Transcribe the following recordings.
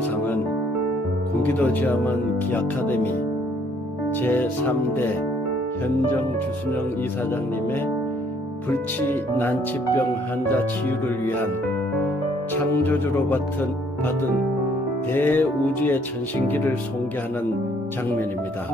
영상은 공기도지암원 기아카데미 제3대 현정 주순영 이사장님의 불치 난치병 환자 치유를 위한 창조주로 받은, 받은 대우주의 전신기를 송계하는 장면입니다.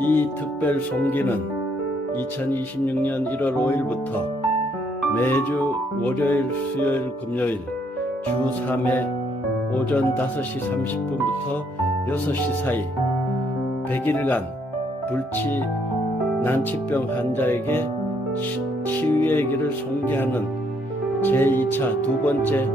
이 특별 송기는 2026년 1월 5일부터 매주 월요일, 수요일, 금요일 주 3회 오전 5시 30분부터 6시 사이 100일간 불치 난치병 환자에게 치- 치유의 길을 송계하는 제2차 두 번째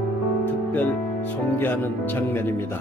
특별 송계하는 장면입니다.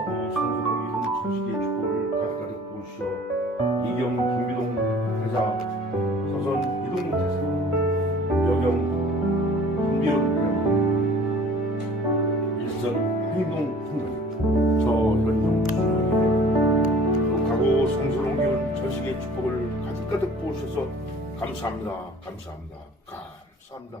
행동 총장 저 현종 주님에게 가고 성스러운 기운 전식의 축복을 가득가득 부으셔서 감사합니다. 감사합니다. 감사합니다.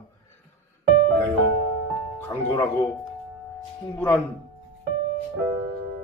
그리하여 강건하고 흥분한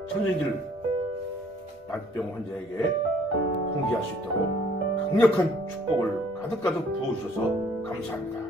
천진기를 난병 환자에게 홍기할 수 있도록 강력한 축복을 가득가득 부어주셔서 감사합니다.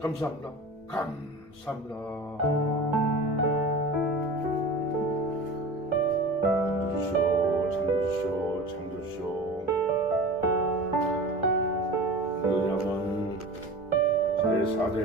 감사합니다. 감사합니다. 제4대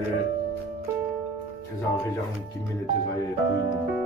대사 회장 김민혜 대사의 부인.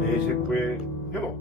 내 세포의 회복,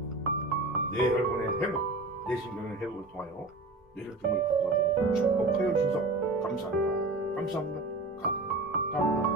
내 혈관의 회복, 내 신경의 회복을 통하여 내를 등을 극복하도록 축복하여 주셔서 감사합니다. 감사합니다. 감사합니다.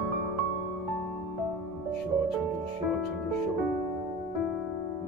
주시오, 창조주시오, 창조주시오.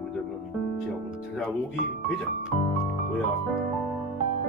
우리들은 지하고 찾아오기 회전. 도야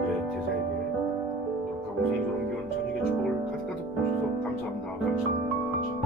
내 대사에게 가고 성스러운 기운 천익의 축복을 가득가득 부으셔서 감사합니다. 감사합니다. 감사합니다.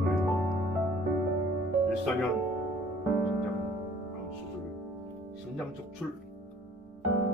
그래요. 일사년 신장 수술, 신장 적출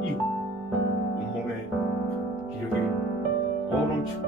이후 온 몸에 기력이 더 넘치고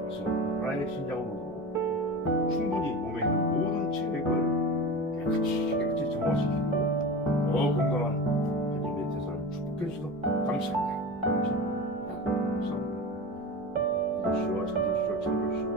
그래서 하나의 신장으로 충분히 몸에 있는 모든 체액을 깨끗이 깨끗이 정화시키고 더 건강한 하나님의 대사를 축복해 주셔서 감사합니다. 감사합니다. 주시오, 참주시오, 참주시오.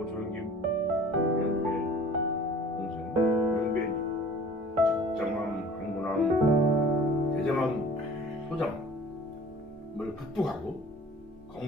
오조영님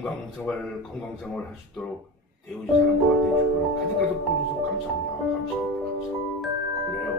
건강생활 건강생활 할수 있도록 대우지 사랑과 대주를 가득가득 뿌려서 감사합니다. 감사합니다. 감사합니다. 그래요.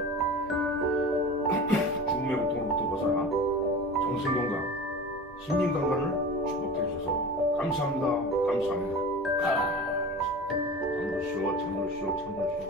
죽음의 고통으로부터 벗어나 정신건강 심리건강을 축복해 주셔서 감사합니다. 감사합니다. 참조시오 참조시오 참조시오.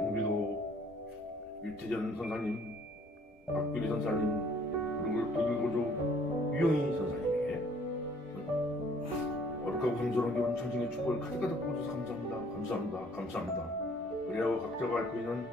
경기도 유태전 선사님 박규리 선사님 그리고 독일고조 유영희 선사님 어렵고 감사한 기운 천칭의 축복을 가득가득 부어줘서 감사합니다. 감사합니다. 감사합니다. 그래야 각자가 앓고 있는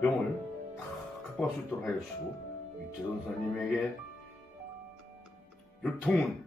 병을 다 극복할 수 있도록 하여 주시고 유태전 선사님에게 요통은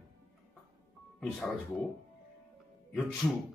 이 사라지고 요추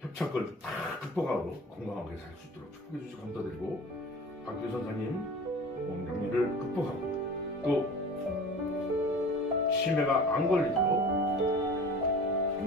협착을 다 극복하고 건강하게 살 수 있도록 축복해 주셔서 감사드리고 박규 선사님 몸병리를 극복하고 또 치매가 안 걸리도록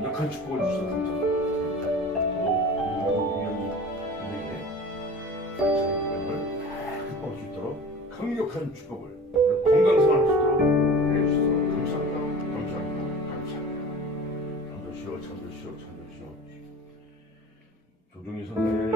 강력한 축복을 주셔서 감사드립니다. 또 우연히 우리에게 치매를 다 극복할 수 있도록 강력한 축복을 수 있도록 해주셔서 감사합니다. 감사합니다. 감사합니다. 참조시오 참조시오 참조시오 조중희 선생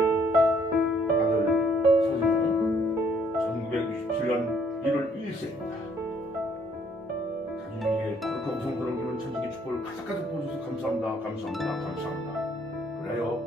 감사합니다. 감사합니다. 그래요.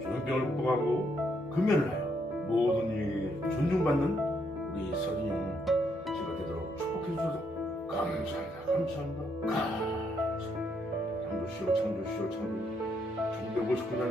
조현병을 극복하고 근면을 하여 모든 이에게 존중받는 우리 서진영 씨가 되도록 축복해 주셔서 감사합니다. 감사합니다. 감사합니다. 창조시오 창조시오 창조 1959년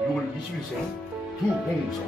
6월 21생 두홍서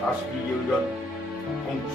42개월 전 공추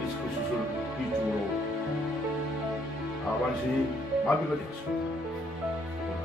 디스크 수술 후유증으로 하반신이 마비가 되었습니다.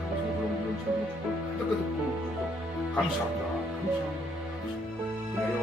감성스러운 이런 찬양 축복 가득가득 부어주셔서 감사합니다. 감사합니다. 그래요.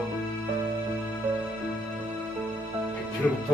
100km부터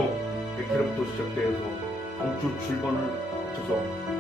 100km부터 시작돼서 공추 출번을 거쳐서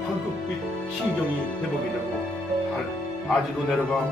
황급빛 신경이 회복이 되고 발, 바지로 내려가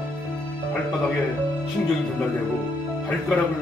발바닥에 신경이 전달되고 발가락을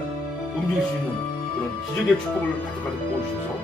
움직일 수 있는 그런 기적의 축복을 가득가득 부어주셔서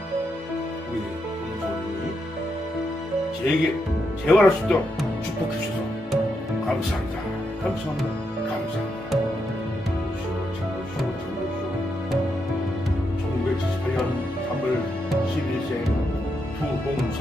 우리 제게 재활할 수 있도록 축복해 주셔서 감사합니다. 감사합니다. 감사합니다. 쉬어, 참고 쉬어, 참고 쉬어. 1978년 3월 11생 두홍서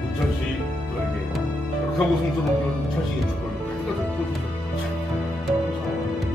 문천씨 너에게 거룩하고 성스러운 천식의 축복을 가득가득 부어주셔서 감사합니다.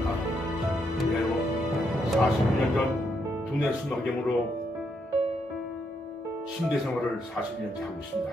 감사합니다. 그리고 40년 전 두뇌 수막염으로 침대 생활을 40년째 하고 있습니다.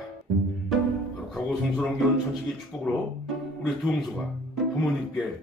거룩하고 성스러운 교훈 천식의 축복으로 우리 두홍수가 부모님께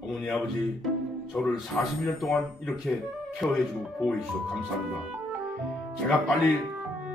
어머니 아버지 저를 41년 동안 이렇게 케어해주고 보호해주셔서 감사합니다. 제가 빨리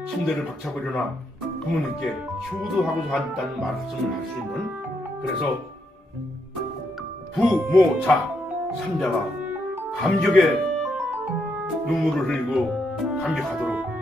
침대를 박차고 일어나 부모님께 효도하고자 한다는 말씀을 할 수 있는 그래서 부모자 삼자가 감격의 눈물을 흘리고 감격하도록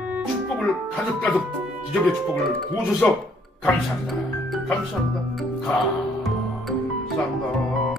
축복을 가득가득 기적의 축복을 부어주셔서 감사합니다. 감사합니다. 감사합니다.